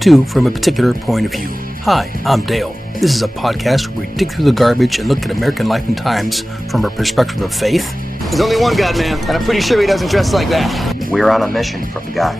Welcome to From a Particular Point of View. Hi, I'm Dale. This is a podcast where we dig through the garbage and look at American life and times from a perspective of faith, There's only one God, man, and I'm pretty sure he doesn't dress like that. We're on a mission from God.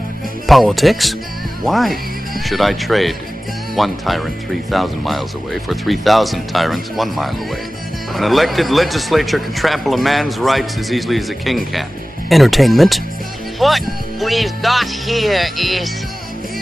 politics, Why should I trade one tyrant 3,000 miles away for 3,000 tyrants one mile away? An elected legislature can trample a man's rights as easily as a king can. entertainment, What we've got here is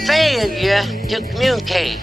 failure to communicate.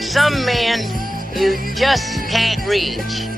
Some men you just can't reach.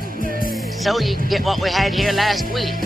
So you get what we had here last week,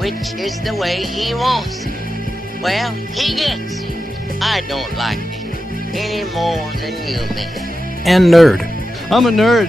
which is the way he wants it. Well, he gets it. I don't like it any more than you, man. and nerd. I'm a nerd.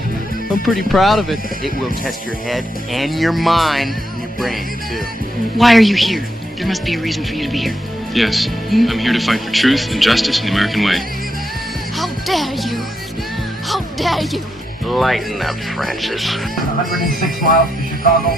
I'm pretty proud of it. It will test your head and your mind and your brain, too. Why are you here? There must be a reason for you to be here. Yes, I'm here to fight for truth and justice in the American way. How dare you? How dare you? Lighten up, Francis. 106 miles to Chicago.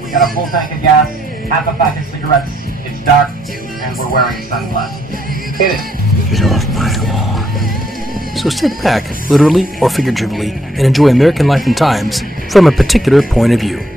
We got a full tank of gas, half a pack of cigarettes. It's dark, and we're wearing sunglasses. Hit it. Get off my lawn. So sit back, literally or figuratively, and enjoy American life and times from a particular point of view.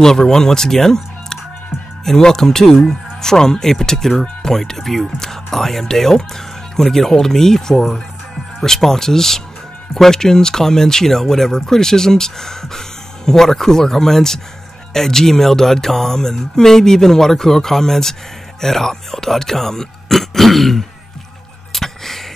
Hello, everyone, once again, and welcome to From a Particular Point of View. I am Dale. You want to get a hold of me for responses, questions, comments, you know, whatever, criticisms, water cooler comments at gmail.com and maybe even water cooler comments at hotmail.com.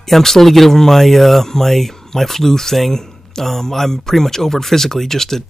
yeah, I'm slowly getting over my uh, my my flu thing. Um, I'm pretty much over it physically, just that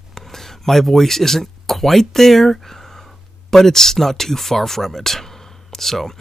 my voice isn't quite there, but it's not too far from it. So,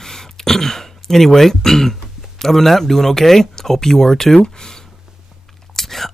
anyway, other than that, I'm doing okay. Hope you are too.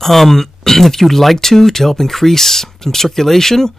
Um, if you'd like to, to help increase some circulation,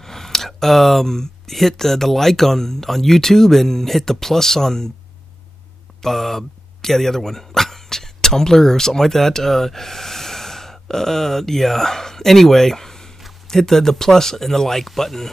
um, hit the, the like on, on YouTube and hit the plus on, uh, yeah, the other one, Tumblr or something like that. Uh, uh, yeah. Anyway, hit the, the plus and the like button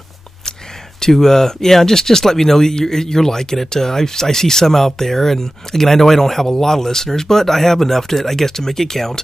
to, uh, yeah, just, just let me know you're, you're liking it. Uh, I, I see some out there. And again, I know I don't have a lot of listeners, but I have enough to, I guess, to make it count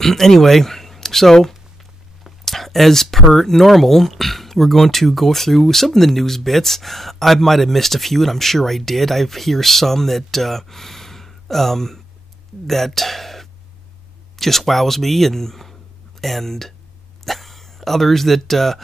anyway, so as per normal, we're going to go through some of the news bits. I might have missed a few, and I'm sure I did. I hear some that uh, um, that just wows me, and and others that uh,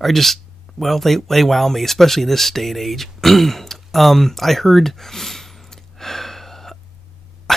are just well, they they wow me, especially in this day and age. um, I heard.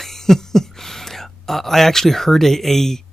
I actually heard a a,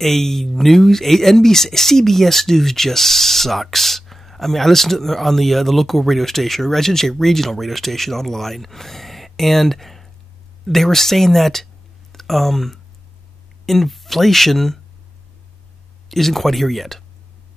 a news a NBC CBS News just sucks. I mean, I listened to on the uh, the local radio station, or I should say regional radio station online, and they were saying that um, inflation isn't quite here yet.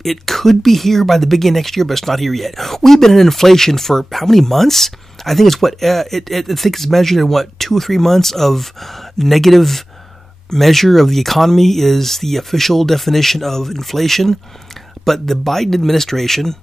It could be here by the beginning next year, but it's not here yet. We've been in inflation for how many months? I think it's what uh, it, it, I think it's measured in what two or three months of negative measure of the economy is the official definition of inflation. But the Biden administration,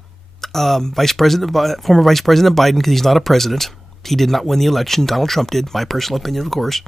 um, Vice President, former Vice President Biden, because he's not a president, he did not win the election. Donald Trump did. My personal opinion, of course.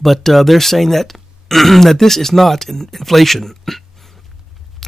But uh, they're saying that that this is not in inflation.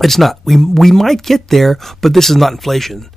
It's not. We we might get there, but this is not inflation.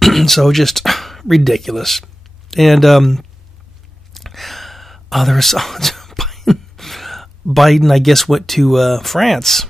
so just ridiculous. And um, oh, there Biden, Biden. I guess went to uh, France.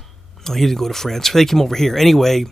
No, he didn't go to France. They came over here anyway.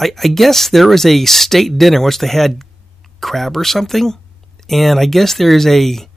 I, I guess there was a state dinner which they had crab or something, and I guess there is a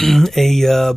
a uh,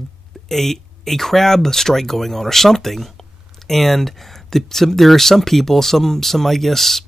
a a crab strike going on or something, and the, some, there are some people, some some I guess,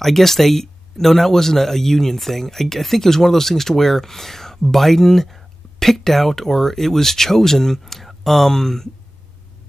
I guess they no, that wasn't a, a union thing. I, I, think it was one of those things to where Biden picked out or it was chosen, um,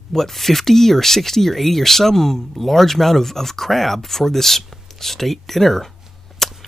what fifty or sixty or eighty or some large amount of, of crab for this state dinner.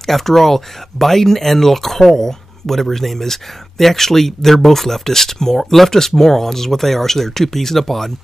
After all, Biden and Macron, whatever his name is, they actually they're both leftist more leftist morons is what they are. So they're two peas in a pod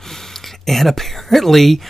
and apparently,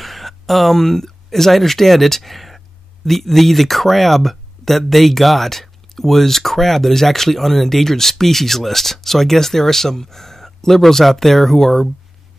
um, as I understand it, the, the, the crab that they got was crab that is actually on an endangered species list. So I guess there are some liberals out there who are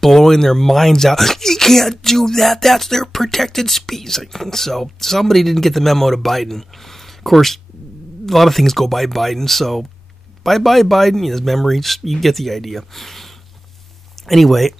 blowing their minds out. You can't do that. That's their protected species. So somebody didn't get the memo to Biden. Of course, a lot of things go by Biden. So bye bye Biden. His memory. You get the idea. Anyway,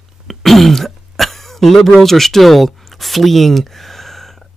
liberals are still fleeing.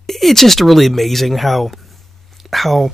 It's just really amazing how how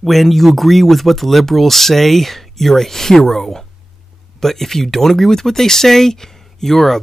when you agree with what the liberals say, you're a hero. But if you don't agree with what they say, you're a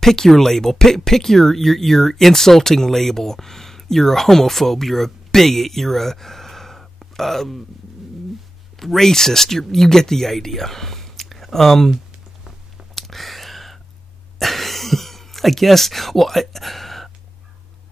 pick your label, pick pick your your, your insulting label. You're a homophobe. You're a bigot. You're a, a racist. You're, you get the idea. Um, I guess. Well, I,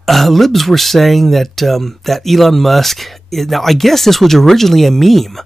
uh, libs were saying that um, that Elon Musk. Now, I guess this was originally a meme.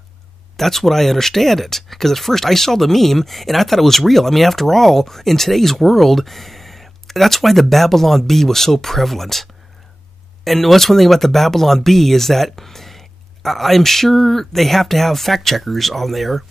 That's what I understand it. Because at first I saw the meme and I thought it was real. I mean, after all, in today's world, that's why the Babylon Bee was so prevalent. And what's one thing about the Babylon Bee is that I'm sure they have to have fact checkers on there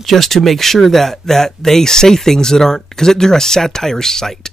just to make sure that, that they say things that aren't because they're a satire site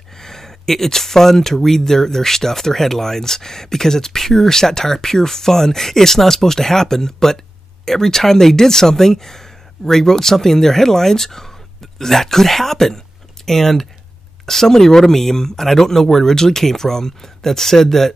it's fun to read their, their stuff, their headlines, because it's pure satire, pure fun. It's not supposed to happen, but every time they did something, Ray wrote something in their headlines that could happen. And somebody wrote a meme, and I don't know where it originally came from, that said that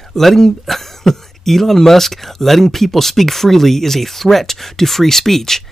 letting Elon Musk letting people speak freely is a threat to free speech.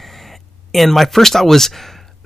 And my first thought was,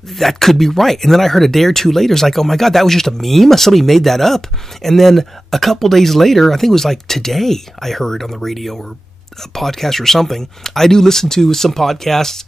that could be right. And then I heard a day or two later, it's like, oh my God, that was just a meme. Somebody made that up. And then a couple days later, I think it was like today, I heard on the radio or a podcast or something. I do listen to some podcasts.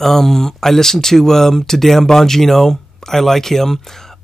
Um, I listen to um, to Dan Bongino. I like him.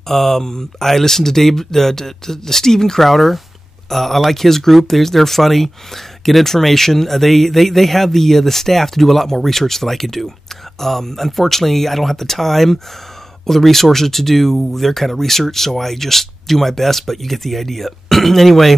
Um, I listen to Dave, the, Steven Crowder. Uh, I like his group. They're, they're funny. Get information. Uh, they, they, they have the, uh, the staff to do a lot more research than I can do. Um, unfortunately, I don't have the time or the resources to do their kind of research, so I just do my best, but you get the idea. anyway,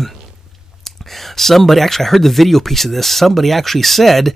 somebody actually, I heard the video piece of this. Somebody actually said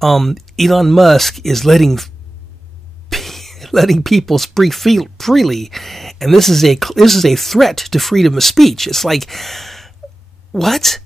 um, Elon Musk is letting letting people speak freely, and this is a this is a threat to freedom of speech. It's like what?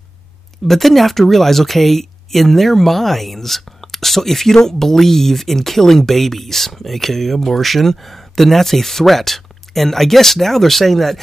But then you have to realize, okay, in their minds, so if you don't believe in killing babies, aka abortion, then that's a threat. And I guess now they're saying that,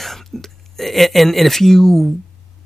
and, and if you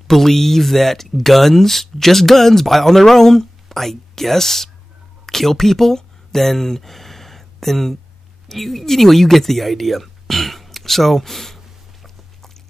believe that guns, just guns by on their own, I guess, kill people, then, then you, anyway, you get the idea. so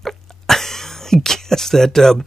I guess that, um,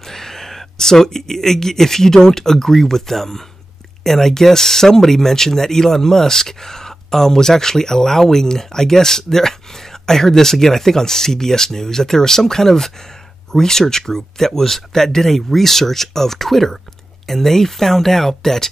so if you don't agree with them, and I guess somebody mentioned that Elon Musk um, was actually allowing. I guess there. I heard this again. I think on CBS News that there was some kind of research group that was that did a research of Twitter, and they found out that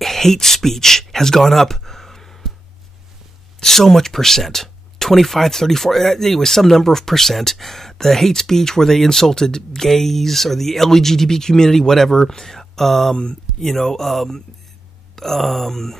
hate speech has gone up so much percent 25 34 anyway some number of percent the hate speech where they insulted gays or the lgbt community whatever um, you know, um, um,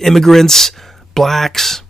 immigrants, blacks,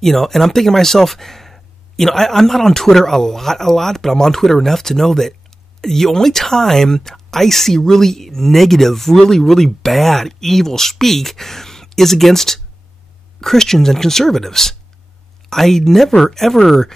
you know, and I'm thinking to myself, you know, I, am not on Twitter a lot, a lot, but I'm on Twitter enough to know that the only time I see really negative, really, really bad, evil speak is against Christians and conservatives. I never, ever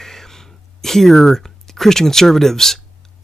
hear Christian conservatives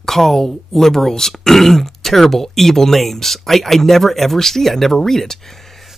call liberals terrible, evil names. I, I never ever see. I never read it.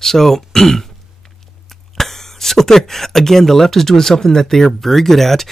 So, so there again, the left is doing something that they are very good at.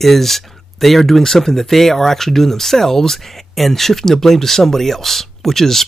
Is they are doing something that they are actually doing themselves and shifting the blame to somebody else, which is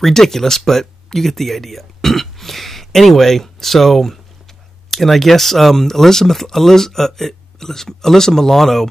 ridiculous. But you get the idea. anyway, so and I guess um, Elizabeth Eliz, uh, Milano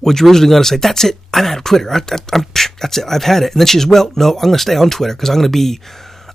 was originally going to say, "That's it, I'm out of Twitter. I, am that's it, I've had it." And then she's, "Well, no, I'm going to stay on Twitter because I'm going to be,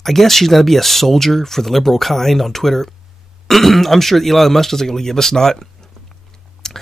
I guess she's going to be a soldier for the liberal kind on Twitter." I'm sure Elon Musk doesn't really give a snot.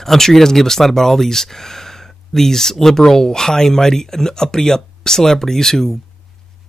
I'm sure he doesn't give a thought about all these these liberal, high, mighty, uppity up celebrities who,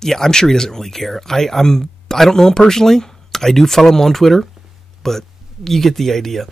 yeah, I'm sure he doesn't really care. I, I'm I don't know him personally. I do follow him on Twitter, but you get the idea.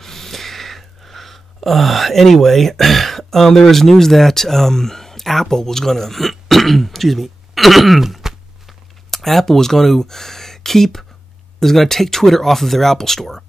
Uh, anyway, um, there was news that um, Apple was going to, excuse me, Apple was going to keep, is going to take Twitter off of their Apple Store.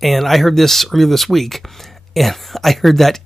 And I heard this earlier this week, and I heard that,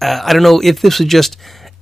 uh, I don't know if this was just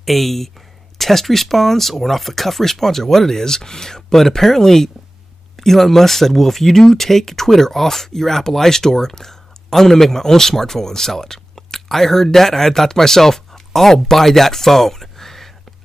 a test response or an off the cuff response or what it is, but apparently Elon Musk said, well, if you do take Twitter off your Apple iStore, I'm going to make my own smartphone and sell it. I heard that and I thought to myself, I'll buy that phone.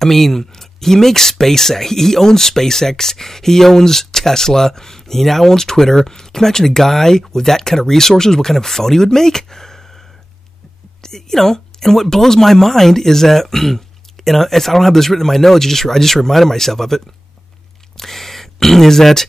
I mean, he makes SpaceX. He owns SpaceX. He owns Tesla. He now owns Twitter. Can you imagine a guy with that kind of resources, what kind of phone he would make? You know, and what blows my mind is that, and I, I don't have this written in my notes. Just I just reminded myself of it. Is that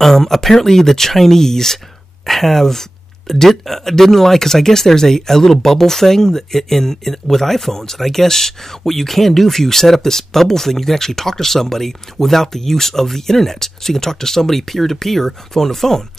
um, apparently the Chinese have did uh, didn't like because I guess there's a, a little bubble thing in, in with iPhones, and I guess what you can do if you set up this bubble thing, you can actually talk to somebody without the use of the internet. So you can talk to somebody peer to peer, phone to phone.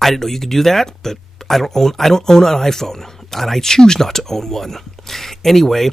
I didn't know you could do that, but I don't own I don't own an iPhone, and I choose not to own one. Anyway,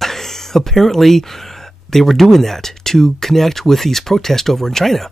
apparently they were doing that to connect with these protests over in China.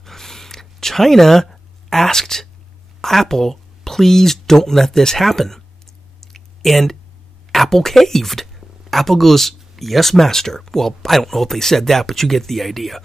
China asked Apple please don't let this happen. And Apple caved. Apple goes, yes, master. Well, I don't know if they said that, but you get the idea.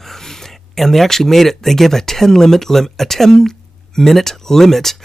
And they actually made it, they gave a 10 limit, lim, a 10 minute limit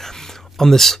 on this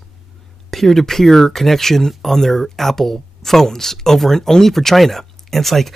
peer to peer connection on their Apple phones over and only for China. And it's like,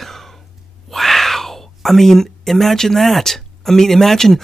wow. I mean, imagine that. I mean, imagine,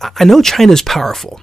I know China's powerful.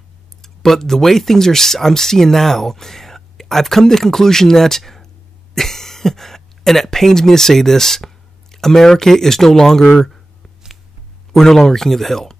But the way things are, I'm seeing now, I've come to the conclusion that, and it pains me to say this, America is no longer, we're no longer king of the hill.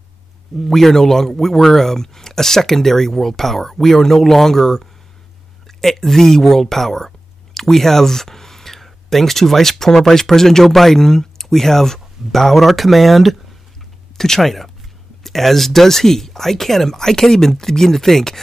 We are no longer, we're a, um, a secondary world power. We are no longer the world power. We have, thanks to Vice former Vice President Joe Biden, we have bowed our command to China as does he. I can't. I can't even begin to think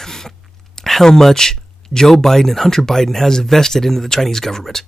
how much Joe Biden and Hunter Biden has invested into the Chinese government.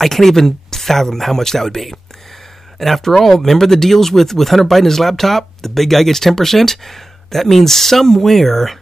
I can't even fathom how much that would be. And after all, remember the deals with, with Hunter Biden's laptop? The big guy gets 10%? That means somewhere,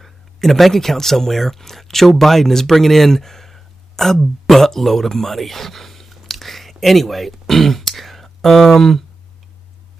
in a bank account somewhere, Joe Biden is bringing in a buttload of money. Anyway, um,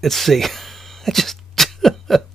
let's see. I just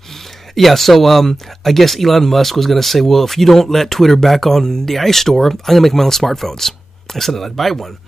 yeah, so um, I guess Elon Musk was going to say, well, if you don't let Twitter back on the iStore, I'm going to make my own smartphones. I said I'd buy one.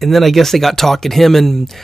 And then I guess they got talking him and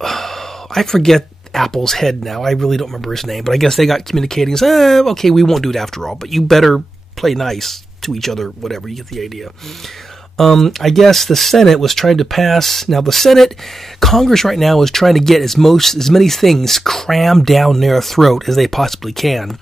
I forget Apple's head now. I really don't remember his name, but I guess they got communicating. Eh, okay, we won't do it after all, but you better play nice to each other, whatever. You get the idea. Mm-hmm. Um, I guess the Senate was trying to pass. Now the Senate, Congress right now is trying to get as most as many things crammed down their throat as they possibly can,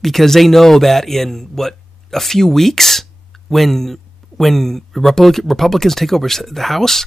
because they know that in what a few weeks, when when Republic, Republicans take over the House,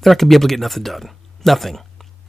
they're not going to be able to get nothing done. Nothing.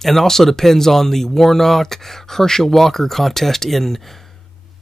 And it also depends on the Warnock Herschel Walker contest in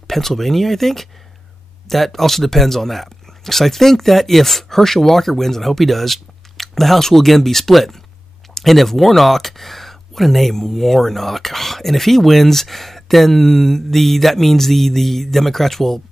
Pennsylvania, I think. That also depends on that. So I think that if Herschel Walker wins, and I hope he does, the House will again be split. And if Warnock, what a name, Warnock, and if he wins, then the that means the the Democrats will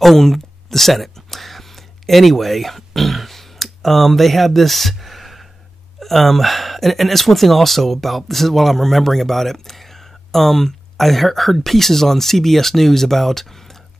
own the Senate. Anyway, um, they have this, um, and, and it's one thing also about this is what I'm remembering about it. Um, I heard pieces on CBS News about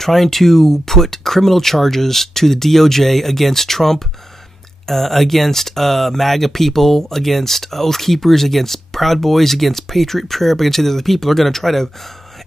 trying to put criminal charges to the DOJ against Trump, uh, against uh, MAGA people, against Oath Keepers, against Proud Boys, against Patriot Prayer, against the other people. They're going to try to.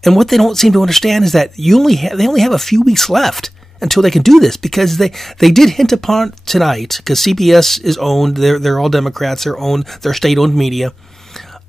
And what they don't seem to understand is that you only ha- they only have a few weeks left until they can do this because they, they did hint upon tonight because CBS is owned. They're they're all Democrats. They're owned. They're state owned media.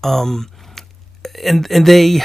Um, and and they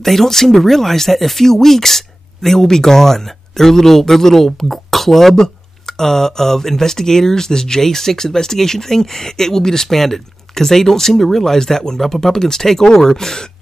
they don't seem to realize that in a few weeks they will be gone. Their little their little club uh, of investigators, this J6 investigation thing, it will be disbanded because they don't seem to realize that when Republicans take over,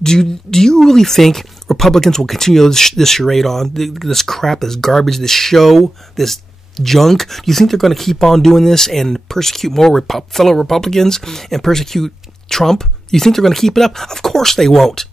do do you really think Republicans will continue this, this charade on this crap, this garbage, this show, this junk? Do you think they're going to keep on doing this and persecute more Repu- fellow Republicans and persecute Trump? You think they're going to keep it up? Of course they won't.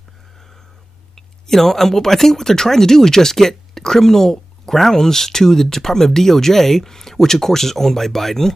You know, and I think what they're trying to do is just get criminal grounds to the Department of DOJ, which of course is owned by Biden,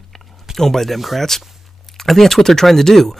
owned by Democrats I think that's what they're trying to do,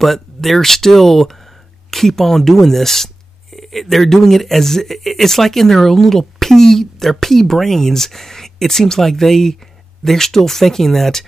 but they're still keep on doing this. They're doing it as it's like in their own little pea, their pea brains. It seems like they they're still thinking that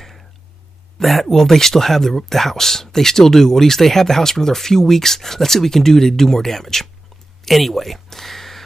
that well they still have the the house. They still do. Or at least they have the house for another few weeks. Let's see what we can do to do more damage. Anyway,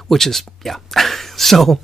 which is yeah. so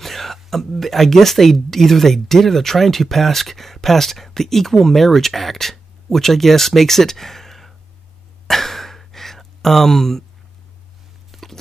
um, I guess they either they did or they're trying to pass pass the Equal Marriage Act which I guess makes it um,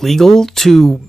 legal to.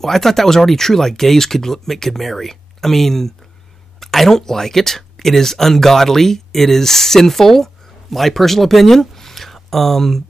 Well, I thought that was already true. Like gays could could marry. I mean, I don't like it. It is ungodly. It is sinful. My personal opinion. Um,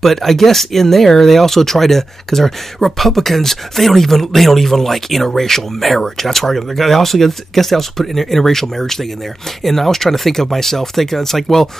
but I guess in there they also try to because our Republicans they don't even they don't even like interracial marriage. That's why they also guess they also put an interracial marriage thing in there. And I was trying to think of myself thinking it's like well,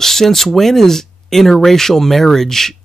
since when is interracial marriage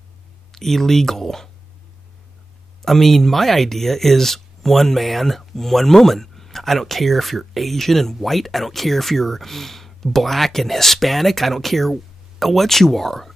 illegal? I mean, my idea is one man, one woman. I don't care if you're Asian and white. I don't care if you're black and Hispanic. I don't care what you are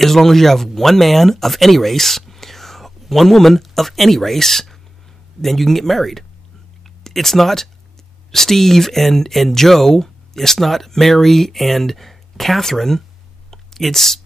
as long as you have one man of any race, one woman of any race, then you can get married. It's not Steve and, and Joe. It's not Mary and Catherine. It's,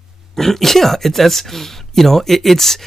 yeah, it, that's, you know, it, it's,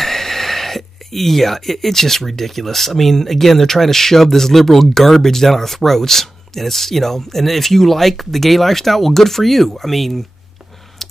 yeah, it, it's just ridiculous. I mean, again, they're trying to shove this liberal garbage down our throats. And it's, you know, and if you like the gay lifestyle, well, good for you. I mean,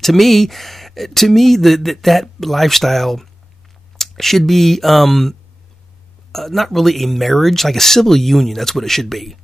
to me, to me, the, the that lifestyle should be um, uh, not really a marriage, like a civil union. That's what it should be.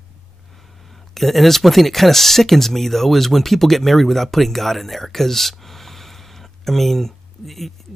And it's one thing that kind of sickens me, though, is when people get married without putting God in there. Because, I mean,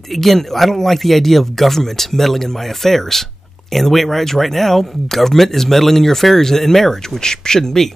again, I don't like the idea of government meddling in my affairs. And the way it rides right now, government is meddling in your affairs in marriage, which shouldn't be.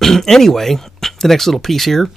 anyway, the next little piece here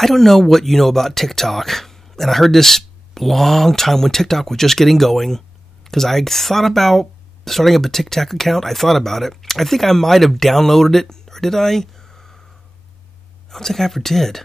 I don't know what you know about TikTok, and I heard this long time when TikTok was just getting going because I thought about starting up a TikTok account. I thought about it. I think I might have downloaded it, or did I? I don't think I ever did.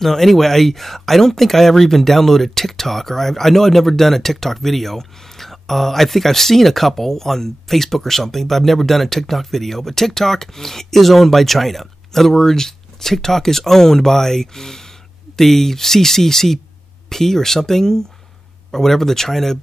No, anyway, I I don't think I ever even downloaded TikTok, or I, I know I've never done a TikTok video. Uh, I think I've seen a couple on Facebook or something, but I've never done a TikTok video. But TikTok is owned by China. In other words, TikTok is owned by the CCCP or something, or whatever the China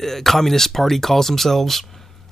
uh, Communist Party calls themselves.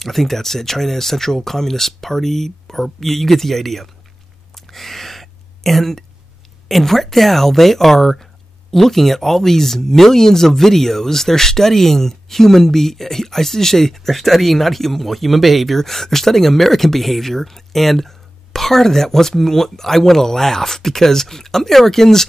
I think that's it. China Central Communist Party, or you, you get the idea. And and right now they are looking at all these millions of videos. They're studying human be. I should say they're studying not human well human behavior. They're studying American behavior and part of that was I want to laugh because Americans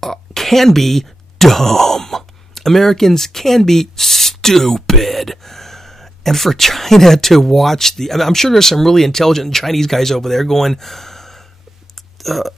uh, can be dumb. Americans can be stupid. And for China to watch the, I am sure there's some really intelligent Chinese guys over there going, because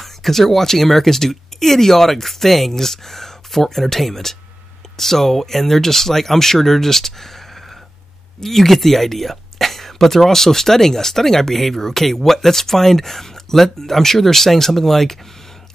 uh, they're watching Americans do idiotic things for entertainment. So, and they're just like, I'm sure they're just, you get the idea but they're also studying us, studying our behavior. Okay, what? Let's find. Let I'm sure they're saying something like,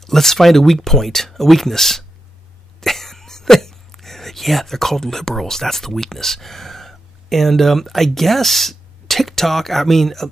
"Let's find a weak point, a weakness." yeah, they're called liberals. That's the weakness. And um, I guess TikTok. I mean, uh,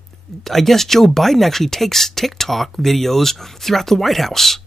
I guess Joe Biden actually takes TikTok videos throughout the White House.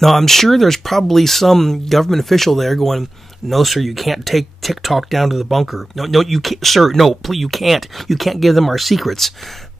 Now, I'm sure there's probably some government official there going, no, sir, you can't take TikTok down to the bunker. No, no, you can't, sir. No, please, you can't. You can't give them our secrets.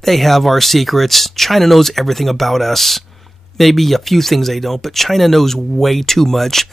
They have our secrets. China knows everything about us. Maybe a few things they don't, but China knows way too much.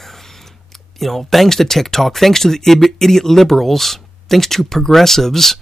You know, thanks to TikTok, thanks to the idiot liberals, thanks to progressives.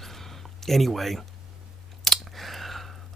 Anyway,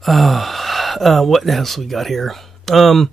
uh, uh, what else we got here? Um,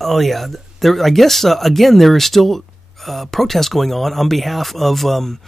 oh yeah, there. I guess uh, again there is still uh, protests going on on behalf of um,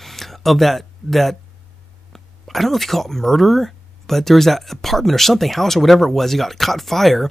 of that that I don't know if you call it murder, but there was that apartment or something, house or whatever it was, it got caught fire,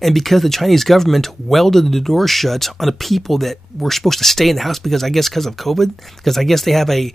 and because the Chinese government welded the door shut on the people that were supposed to stay in the house because I guess because of COVID, because I guess they have a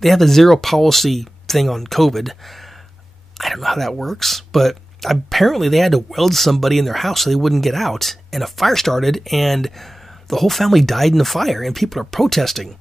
they have a zero policy thing on COVID. I don't know how that works, but apparently they had to weld somebody in their house so they wouldn't get out, and a fire started, and the whole family died in the fire, and people are protesting.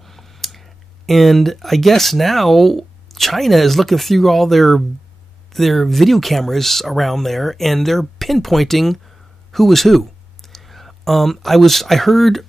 And I guess now China is looking through all their their video cameras around there, and they're pinpointing who was who. Um, I was I heard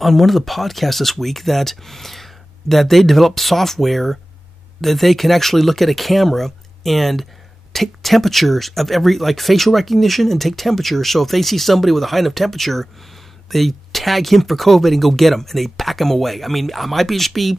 on one of the podcasts this week that that they developed software that they can actually look at a camera and take temperatures of every like facial recognition and take temperatures. So if they see somebody with a high enough temperature, they tag him for COVID and go get him and they pack him away. I mean, I might be just be,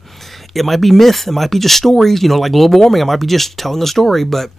it might be myth, it might be just stories, you know, like global warming. I might be just telling a story, but,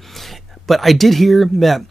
but I did hear that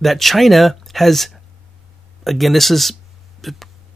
that China has, again, this is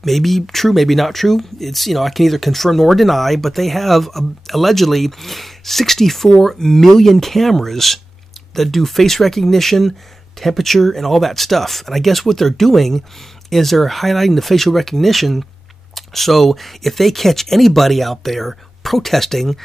maybe true, maybe not true. It's you know I can either confirm nor deny, but they have uh, allegedly 64 million cameras that do face recognition, temperature, and all that stuff. And I guess what they're doing is they're highlighting the facial recognition. So if they catch anybody out there protesting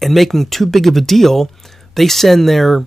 and making too big of a deal, they send their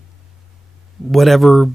whatever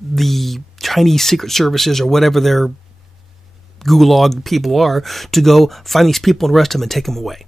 the Chinese secret services or whatever their gulag people are to go find these people and arrest them and take them away.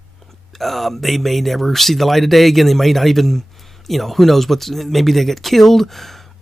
Um, they may never see the light of day again. They may not even, you know, who knows what? Maybe they get killed.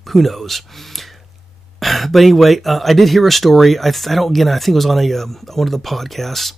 Who knows? But anyway, uh, I did hear a story. I, I, don't again. I think it was on a um, one of the podcasts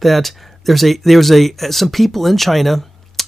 that there's a there's a some people in China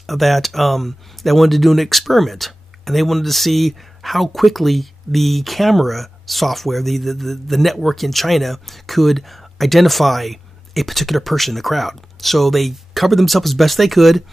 that um, that wanted to do an experiment and they wanted to see how quickly the camera software, the, the, the network in China, could identify a particular person in the crowd. So they covered themselves as best they could.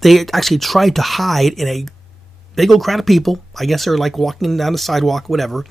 They actually tried to hide in a big old crowd of people. I guess they're like walking down the sidewalk, whatever.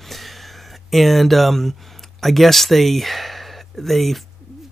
And um, I guess they they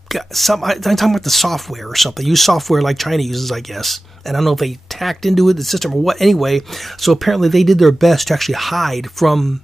got some. I'm talking about the software or something. Use software like China uses, I guess. And I don't know if they tacked into it, the system or what. Anyway, so apparently they did their best to actually hide from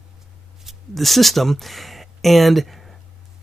the system. And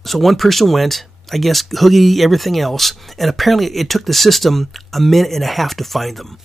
so one person went, I guess, hoogie everything else, and apparently it took the system a minute and a half to find them.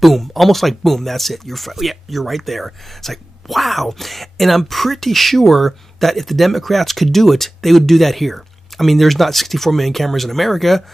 Boom, almost like boom, that's it. You're yeah, you're right there. It's like wow, and I'm pretty sure that if the Democrats could do it, they would do that here. I mean, there's not 64 million cameras in America.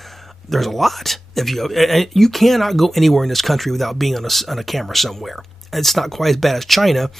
There's a lot. If you you cannot go anywhere in this country without being on a on a camera somewhere. It's not quite as bad as China,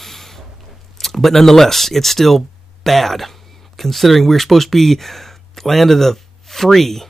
but nonetheless, it's still bad considering we're supposed to be land of the free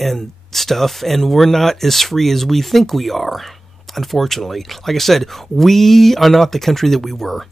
and stuff, and we're not as free as we think we are. Unfortunately, like I said, we are not the country that we were.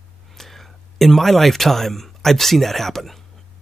In my lifetime, I've seen that happen.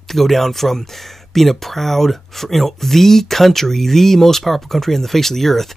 To go down from being a proud, you know, the country, the most powerful country on the face of the earth,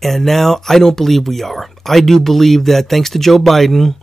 and now I don't believe we are. I do believe that thanks to Joe Biden,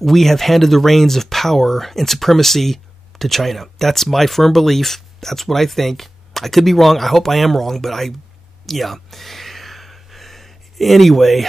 we have handed the reins of power and supremacy to China. That's my firm belief. That's what I think. I could be wrong. I hope I am wrong, but I, yeah. Anyway,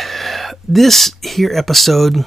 this here episode, uh,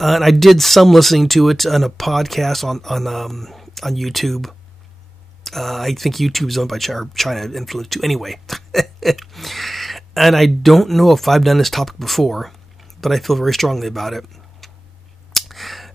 and I did some listening to it on a podcast on on um, on YouTube. Uh, I think YouTube is owned by China, China influence too. Anyway, and I don't know if I've done this topic before, but I feel very strongly about it.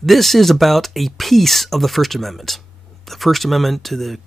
This is about a piece of the First Amendment, the First Amendment to the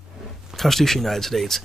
Constitution of the United States.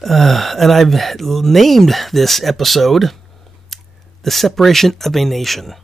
Uh, and I've named this episode The Separation of a Nation.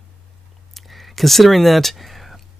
Considering that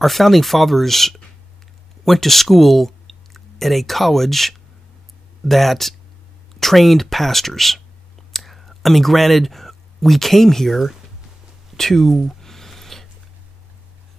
our founding fathers went to school at a college that trained pastors. I mean, granted, we came here to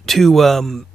to um,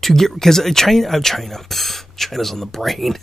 to get because China, uh, China, pff, China's on the brain.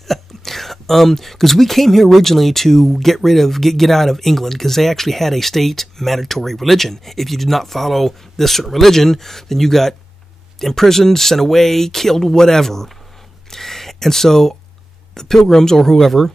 because um, we came here originally to get rid of get get out of England because they actually had a state mandatory religion. If you did not follow this certain religion, then you got imprisoned, sent away, killed, whatever. And so the pilgrims or whoever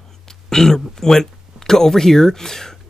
went over here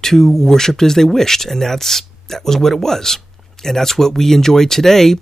to worship as they wished, and that's that was what it was, and that's what we enjoy today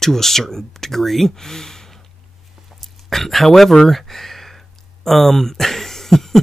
to a certain degree. However, um,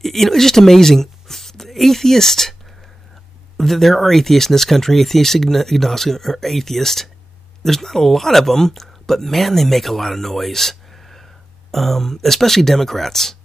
you know, it's just amazing. Atheist, there are atheists in this country, atheist, agnostic, or atheist. There's not a lot of them, but man, they make a lot of noise. Um, especially Democrats.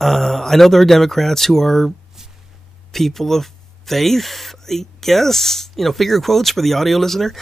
Uh, I know there are Democrats who are people of faith, I guess. You know, figure quotes for the audio listener.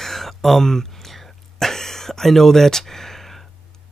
Um, I know that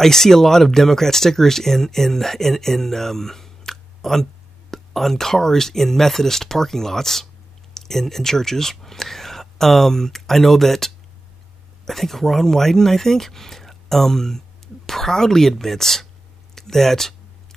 I see a lot of Democrat stickers in in in, in um, on on cars in Methodist parking lots in in churches. Um, I know that I think Ron Wyden, I think, um, proudly admits that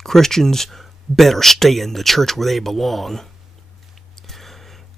Christians better stay in the church where they belong.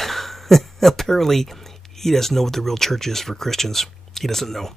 Apparently, he doesn't know what the real church is for Christians. He doesn't know.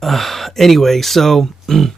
Uh, anyway, so the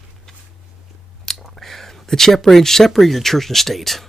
separate separate your church and state.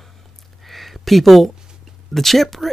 People, the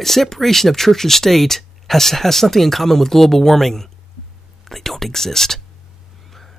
separation of church and state has has something in common with global warming. They don't exist.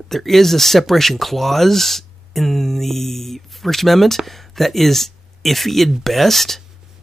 There is a separation clause in the First Amendment that is iffy at best.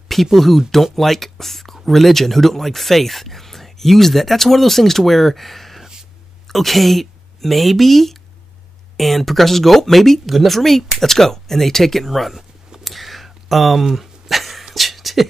People who don't like religion, who don't like faith, use that. That's one of those things to where, okay, maybe. And progressives go, oh, maybe, good enough for me. Let's go. And they take it and run. Um,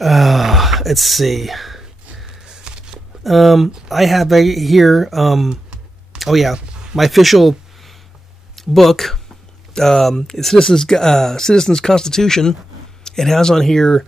uh, let's see. Um, I have a, here, um, oh yeah, my official book, um, Citizens, uh, Citizens Constitution. It has on here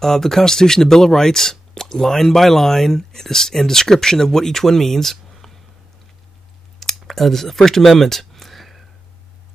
uh, the Constitution, the Bill of Rights, line by line, and description of what each one means uh, the First Amendment,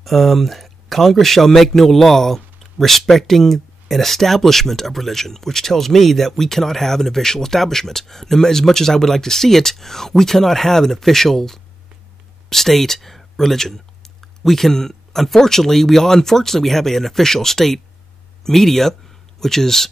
um, Congress shall make no law respecting an establishment of religion, which tells me that we cannot have an official establishment. As much as I would like to see it, we cannot have an official state religion. We can, unfortunately, we all, unfortunately, we have an official state media, which is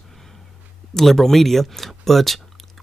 liberal media, but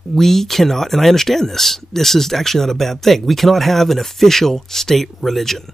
we cannot, and I understand this, this is actually not a bad thing. We cannot have an official state religion,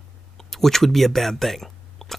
which would be a bad thing.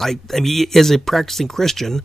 I, I mean, as a practicing Christian,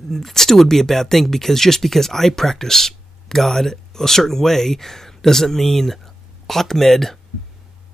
it still would be a bad thing because just because I practice God a certain way doesn't mean Ahmed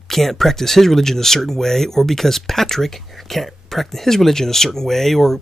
can't practice his religion a certain way, or because Patrick can't practice his religion a certain way, or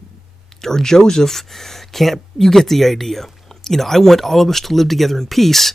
or Joseph can't. You get the idea you know, I want all of us to live together in peace.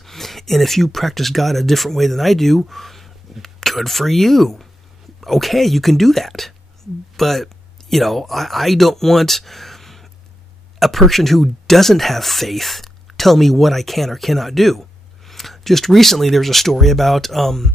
And if you practice God a different way than I do, good for you. Okay, you can do that. But, you know, I, I don't want a person who doesn't have faith tell me what I can or cannot do. Just recently, there's a story about um,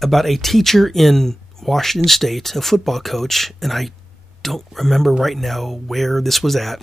about a teacher in Washington State, a football coach, and I don't remember right now where this was at,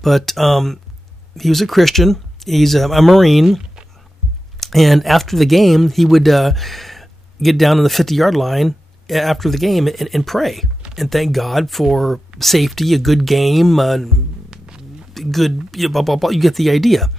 but um, he was a Christian. He's a, a Marine. And after the game, he would uh, get down on the 50 yard line after the game and, and, pray and thank God for safety, a good game, uh, good, you, know, blah, blah, blah. you get the idea.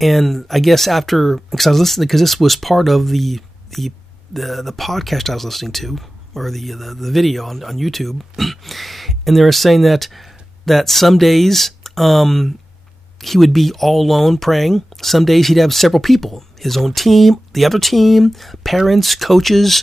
And I guess after, because I was listening, because this was part of the, the, the, the podcast I was listening to, or the, the, the video on, on YouTube, and they were saying that, that some days, um, he would be all alone praying. Some days he'd have several people, his own team, the other team, parents, coaches,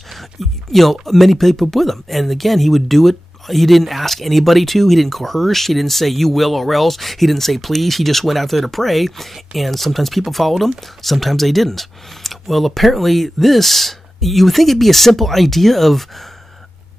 you know, many people with him. And again, he would do it. He didn't ask anybody to. He didn't coerce. He didn't say you will or else. He didn't say please. He just went out there to pray. And sometimes people followed him. Sometimes they didn't. Well, apparently this, you would think it'd be a simple idea of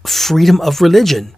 freedom of religion.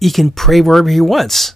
He can pray wherever he wants.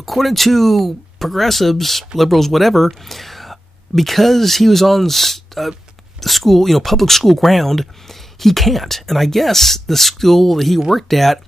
According to progressives, liberals, whatever, because he was on uh, school, you know, public school ground, he can't. And I guess the school that he worked at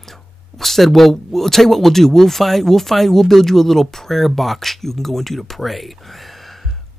said, "Well, we'll tell you what we'll do. We'll find, we'll find, we'll build you a little prayer box you can go into to pray."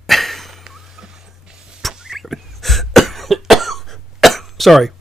Sorry,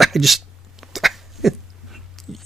I just,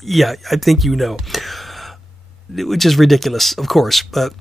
yeah, I think you know, which is ridiculous, of course. But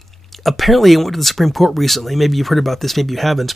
apparently, it went to the Supreme Court recently. Maybe you've heard about this, maybe you haven't,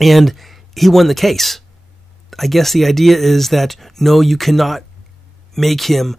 and he won the case. I guess the idea is that no, you cannot make him,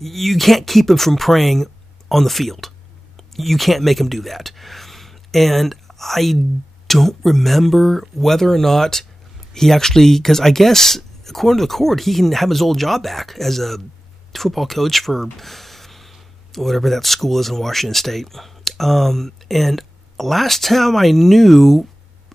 you can't keep him from praying on the field. You can't make him do that. And I don't remember whether or not he actually, because I guess according to the court, he can have his old job back as a football coach for whatever that school is in Washington State. Um, and last time I knew,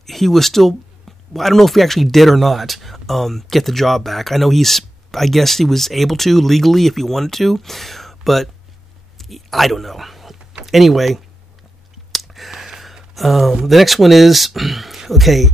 he was still. I don't know if he actually did or not um, get the job back. I know he's. I guess he was able to legally if he wanted to, but I don't know. Anyway, um, the next one is okay.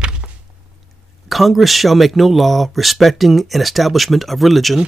Congress shall make no law respecting an establishment of religion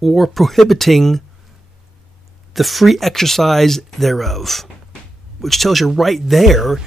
or prohibiting the free exercise thereof. Which tells you right there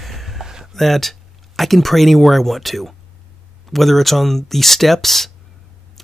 that I can pray anywhere I want to, whether it's on the steps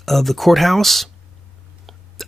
of the courthouse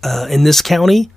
uh, in this county,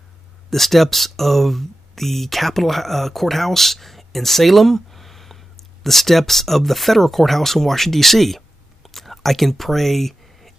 the steps of the Capitol uh, Courthouse in Salem, the steps of the federal courthouse in Washington, D.C. I can pray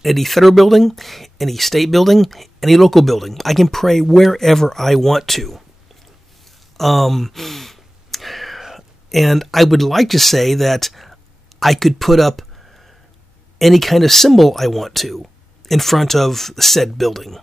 any federal building, any state building, any local building. I can pray wherever I want to. Um, and I would like to say that I could put up any kind of symbol I want to in front of said building.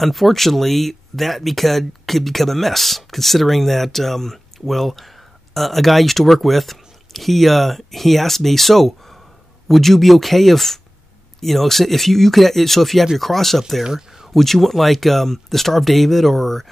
Unfortunately, that could become a mess, considering that, um, well, uh, a guy I used to work with, he uh, he asked me, so would you be okay if you know if you you could so if you have your cross up there, would you want like um, the Star of David or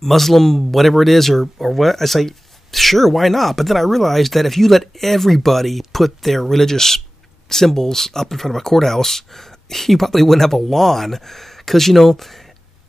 Muslim whatever it is or or what? I say sure, why not? But then I realized that if you let everybody put their religious symbols up in front of a courthouse, you probably wouldn't have a lawn because you know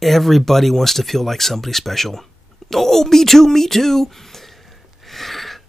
everybody wants to feel like somebody special. Oh, me too, me too.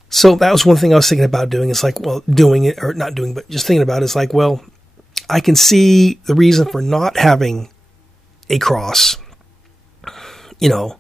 So that was one thing I was thinking about doing. It's like, well, doing it or not doing, but just thinking about it, it's like, well, I can see the reason for not having a cross, you know,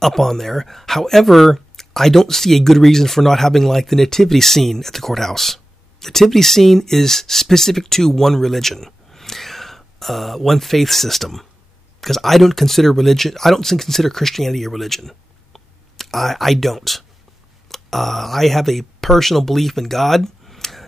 up on there. However, I don't see a good reason for not having like the nativity scene at the courthouse. Nativity scene is specific to one religion, uh, one faith system, because I don't consider religion. I don't consider Christianity a religion. I, I don't. Uh, I have a personal belief in God.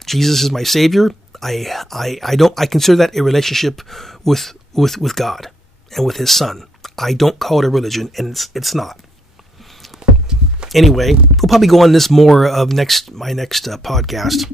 Jesus is my savior. I, I, I don't, I consider that a relationship with, with, with God and with his son. I don't call it a religion and it's, it's not. Anyway, we'll probably go on this more of next, my next uh, podcast.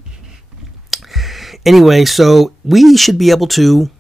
Anyway, so we should be able to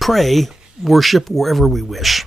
pray, worship wherever we wish.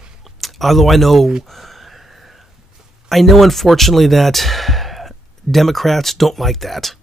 Although I know, I know unfortunately that Democrats don't like that.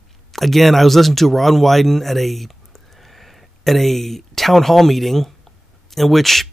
Again, I was listening to Ron Wyden at a at a town hall meeting in which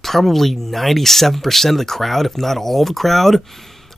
probably 97% of the crowd, if not all the crowd,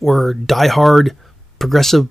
were diehard progressive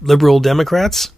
liberal Democrats.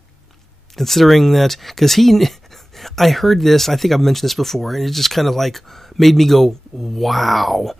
Considering that, because he, I heard this, I think I've mentioned this before, and it just kind of like made me go, wow.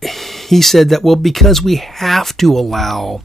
He said that, well, because we have to allow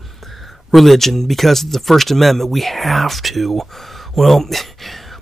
religion because of the First Amendment. We have to. Well,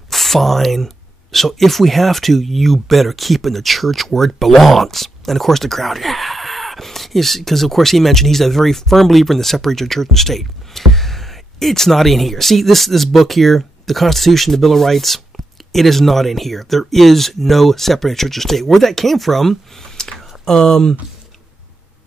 fine. So if we have to, you better keep in the church where it belongs. And of course, the crowd. Because, of course, he mentioned he's a very firm believer in the separation of church and state. It's not in here. See, this, this book here, the Constitution, the Bill of Rights, it is not in here. There is no separate church and state. Where that came from um,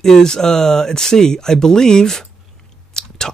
is, uh, let's see, I believe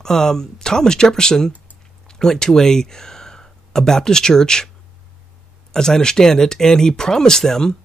um, Thomas Jefferson went to a a Baptist church, as I understand it, and he promised them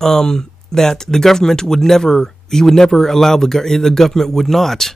um, that the government would never he would never allow the the government would not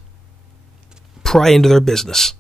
pry into their business.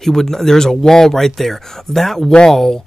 He would. Not, there's a wall right there. That wall,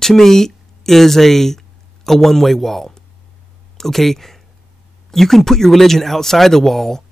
to me, is a a one way wall. Okay, you can put your religion outside the wall,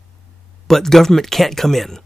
but government can't come in.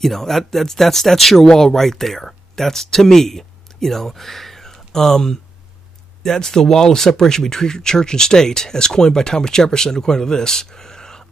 You know that that's that's that's your wall right there. That's to me, you know, um, that's the wall of separation between church and state, as coined by Thomas Jefferson, according to this.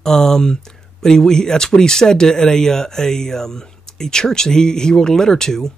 Um, but he, he, that's what he said to, at a uh, a um, a church that he he wrote a letter to.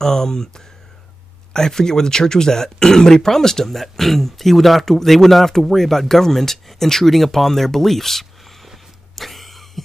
Um, I forget where the church was at, but he promised them that he would not to, they would not have to worry about government intruding upon their beliefs.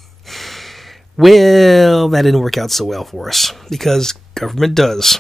well, that didn't work out so well for us because government does.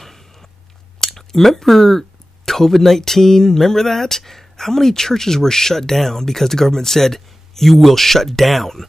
Remember COVID 19? Remember that? How many churches were shut down because the government said, you will shut down?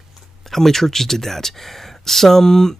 How many churches did that? Some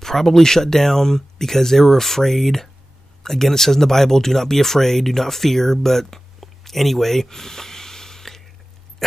probably shut down because they were afraid Again, it says in the Bible, do not be afraid, do not fear. But anyway,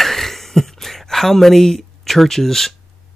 how many churches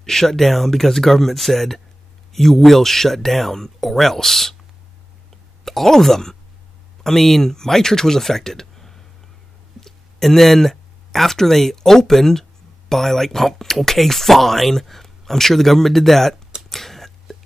shut down because the government said, you will shut down or else? All of them. I mean, my church was affected. And then after they opened by like, well, okay, fine. I'm sure the government did that.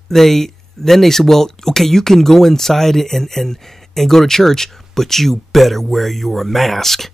They then they said, well, okay, you can go inside and, and, and go to church, but you better wear your mask.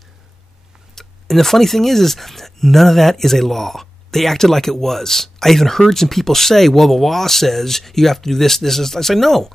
And the funny thing is, is none of that is a law. They acted like it was. I even heard some people say, well, the law says you have to do this, this, this. I said, no,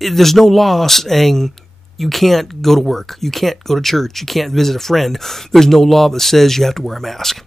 there's no law saying you can't go to work, you can't go to church, you can't visit a friend. There's no law that says you have to wear a mask.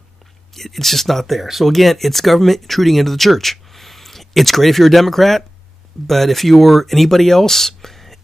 It's just not there. So again, it's government intruding into the church. It's great if you're a Democrat but if you're anybody else,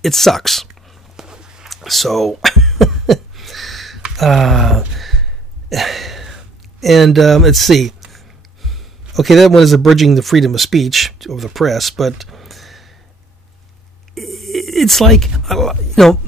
it sucks. So, uh, and um, let's see. Okay, that one is abridging the freedom of speech of the press, but it's like you know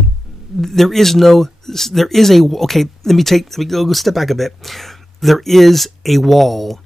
there is no there is a okay. Let me take let me go, go step back a bit. There is a wall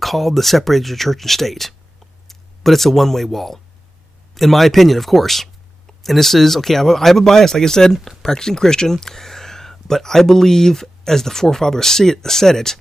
called the separated church and state but it's a one way wall. In my opinion, of course. And this is, okay, I have, a, I have a bias, like I said, practicing Christian, but I believe, as the forefathers said it,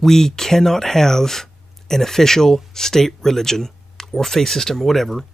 we cannot have an official state religion or faith system or whatever.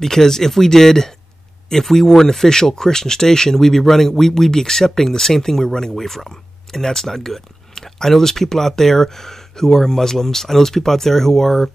Because if we did, if we were an official Christian station, we'd be running, we, we'd be accepting the same thing we're running away from. And that's not good. I know there's people out there who are Muslims. I know there's people out there who are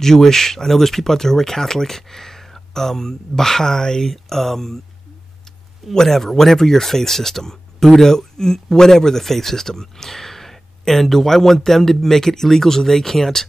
Jewish. I know there's people out there who are Catholic, um, Baha'i, um, whatever, whatever your faith system, Buddha, whatever the faith system. And do I want them to make it illegal so they can't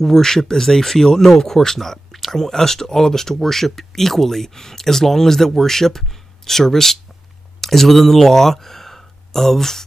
worship as they feel? No, of course not. I want us, to, all of us, to worship equally, as long as that worship service is within the law of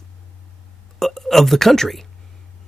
of the country.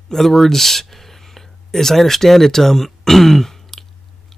In other words, as I understand it, um,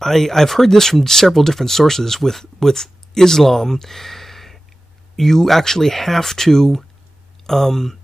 I I've heard this from several different sources. With with Islam, you actually have to, um,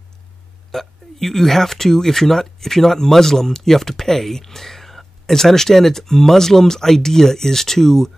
uh, you you have to if you're not if you're not Muslim, you have to pay. As I understand it, Muslims' idea is to,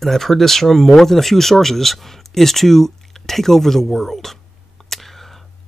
and I've heard this from more than a few sources, is to take over the world.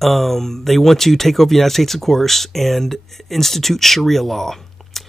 Um, they want to take over the United States, of course, and institute Sharia law.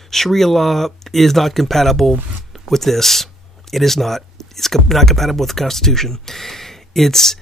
Sharia law is not compatible with this. It is not. It's not compatible with the Constitution. It's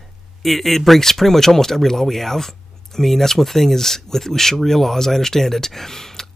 it, it breaks pretty much almost every law we have. I mean, that's one thing is with, with Sharia law, as I understand it,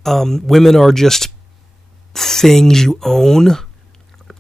um, women are just things you own.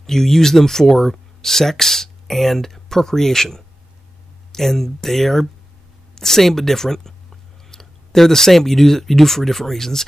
You use them for sex and procreation, and they are the same but different. They're the same, but you do you do for different reasons.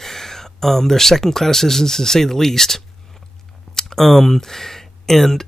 Um, they're second class citizens to say the least. Um, and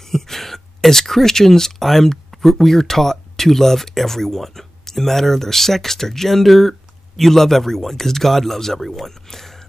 as Christians, I'm we are taught to love everyone, no matter their sex, their gender. You love everyone because God loves everyone.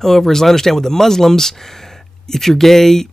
However, as I understand with the Muslims, if you're gay,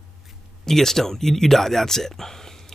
you get stoned. You, you die. That's it.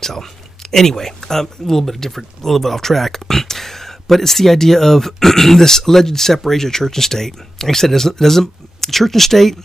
So, anyway, um, a little bit different, a little bit off track. but it's the idea of this alleged separation of church and state. Like I said, it doesn't, it doesn't church and state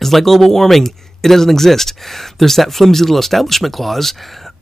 is like global warming. It doesn't exist. There's that flimsy little establishment clause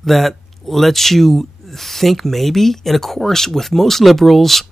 that lets you think maybe. And of course, with most liberals,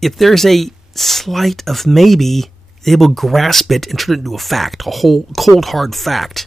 if there's a slight of maybe, they will grasp it and turn it into a fact, a whole cold hard fact.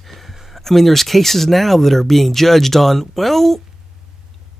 I mean, there's cases now that are being judged on, well,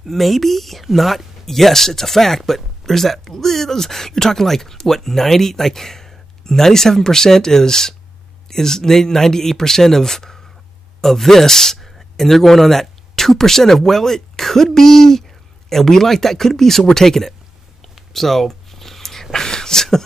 maybe, not yes, it's a fact, but there's that little, you're talking like, what, 90, like 97% is, is 98% of, of this, and they're going on that 2% of, well, it could be, and we like that could be, so we're taking it. So, so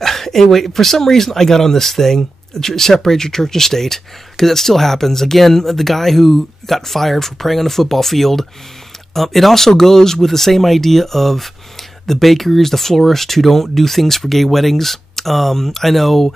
anyway, for some reason, I got on this thing separate your church and state because it still happens. Again, the guy who got fired for praying on a football field. Um, it also goes with the same idea of the bakers, the florists who don't do things for gay weddings. Um, I know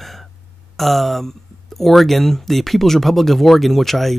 um, Oregon, the People's Republic of Oregon, which I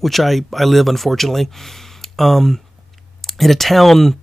which I, I live unfortunately, um, in a town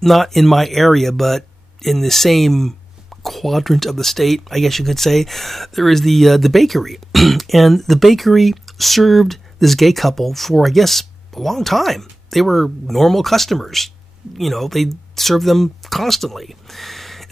not in my area, but in the same quadrant of the state, I guess you could say, there is the uh, the bakery, and the bakery served this gay couple for I guess a long time. They were normal customers, you know. They served them constantly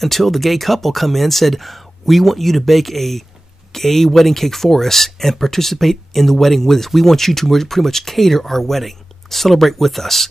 until the gay couple come in and said, "We want you to bake a gay wedding cake for us and participate in the wedding with us. We want you to pretty much cater our wedding, celebrate with us."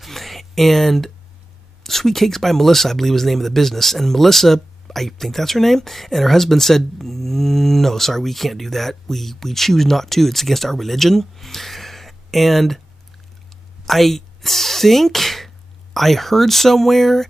And Sweet Cakes by Melissa, I believe, was the name of the business, and Melissa I think that's her name. And her husband said, "No, sorry, we can't do that. We we choose not to. It's against our religion." And I think I heard somewhere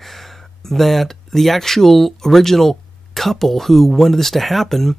that the actual original couple who wanted this to happen,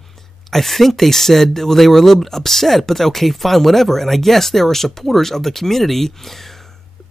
I think they said well they were a little bit upset, but okay, fine, whatever. And I guess there are supporters of the community.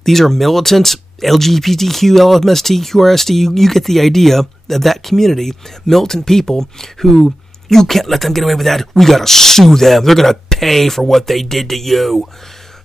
These are militant LGBTQ, LMST, QRST, you, you get the idea of that community, militant people who you can't let them get away with that. We got to sue them. They're to pay for what they did to you,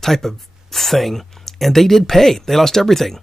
type of thing. And they did pay. They lost everything.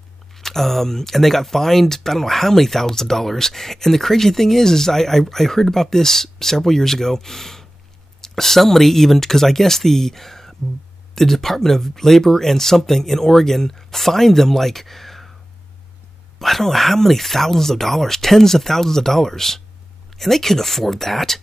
Um, and they got fined, I don't know how many thousands of dollars. And the crazy thing is, is I, I, I heard about this several years ago. Somebody even, because I guess the the Department of Labor and something in Oregon fined them like I don't know how many thousands of dollars, tens of thousands of dollars, and they couldn't afford that.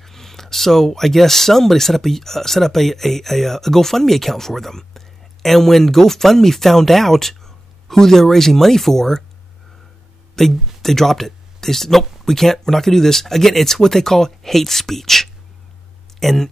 So I guess somebody set up a uh, set up a, a, a, a GoFundMe account for them, and when GoFundMe found out who they were raising money for, they they dropped it. They said, "Nope, we can't. We're not going to do this." Again, it's what they call hate speech, and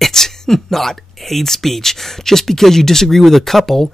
it's not hate speech. Just because you disagree with a couple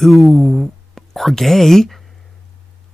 who are gay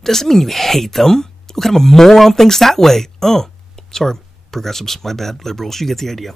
doesn't mean you hate them. What kind of a moron thinks that way? Oh, sorry, progressives. My bad, liberals. You get the idea.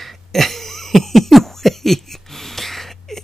anyway,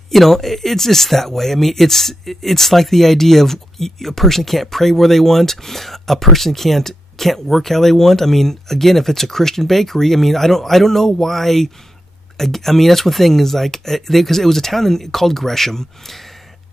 you know, it's just that way. I mean, it's it's like the idea of a person can't pray where they want, a person can't can't work how they want. I mean, again, if it's a Christian bakery, I mean, I don't I don't know why I mean, that's one thing is like because uh, it was a town in, called Gresham,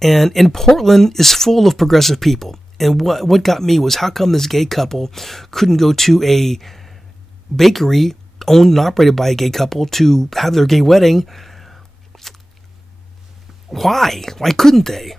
and in Portland is full of progressive people. And what what got me was how come this gay couple couldn't go to a bakery owned and operated by a gay couple to have their gay wedding? Why? Why couldn't they?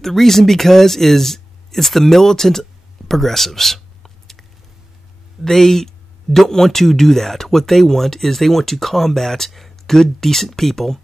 The reason because is it's the militant progressives. They don't want to do that. What they want is they want to combat good, decent people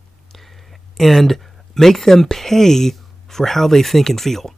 and make them pay for how they think and feel.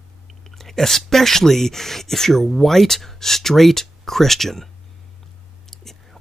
Especially if you're white, straight Christian.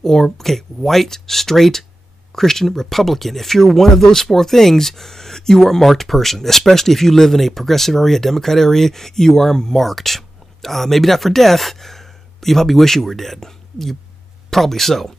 Or, okay, white, straight Christian Republican. If you're one of those four things, you are a marked person. Especially if you live in a progressive area, a Democrat area, you are marked. Uh, maybe not for death, but you probably wish you were dead. You Probably so.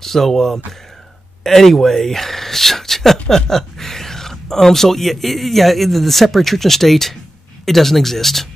So, um, anyway, um, so yeah, yeah, the separate church and state, it doesn't exist.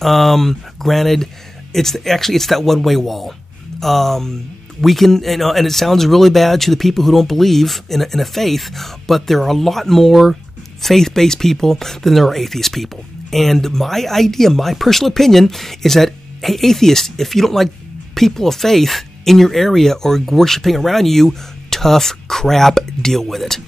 Um, granted, it's actually it's that one way wall. Um, we can, you know, and it sounds really bad to the people who don't believe in a, in a faith, but there are a lot more faith based people than there are atheist people. And my idea, my personal opinion, is that hey, atheists, if you don't like people of faith, in your area or worshiping around you, tough crap, deal with it.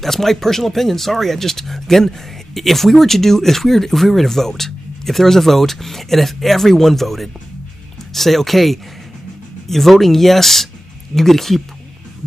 That's my personal opinion. Sorry, I just, again, if we were to do, if we were, if we were to vote, if there was a vote, and if everyone voted, say, okay, you're voting yes, you get to keep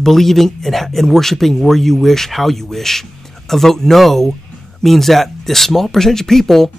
believing and, and worshiping where you wish, how you wish. A vote no means that this small percentage of people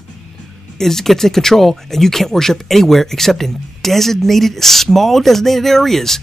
is gets in control, and you can't worship anywhere except in designated, small designated areas.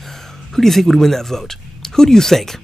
Who do you think would win that vote? Who do you think?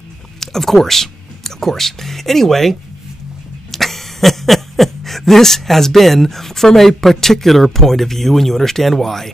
Of course, of course. Anyway, this has been from a particular point of view, and you understand why.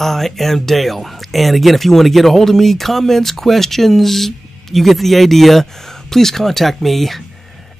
I am Dale. And again, if you want to get a hold of me, comments, questions, you get the idea, please contact me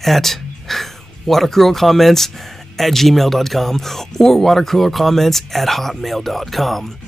at watercoolercomments at gmail.com or watercoolercomments at hotmail.com.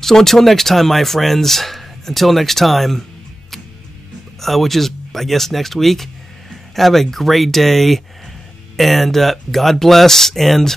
So until next time, my friends, until next time, uh, which is, I guess, next week, have a great day and uh, God bless and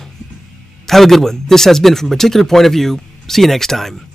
have a good one. This has been from particular point of view. See you next time.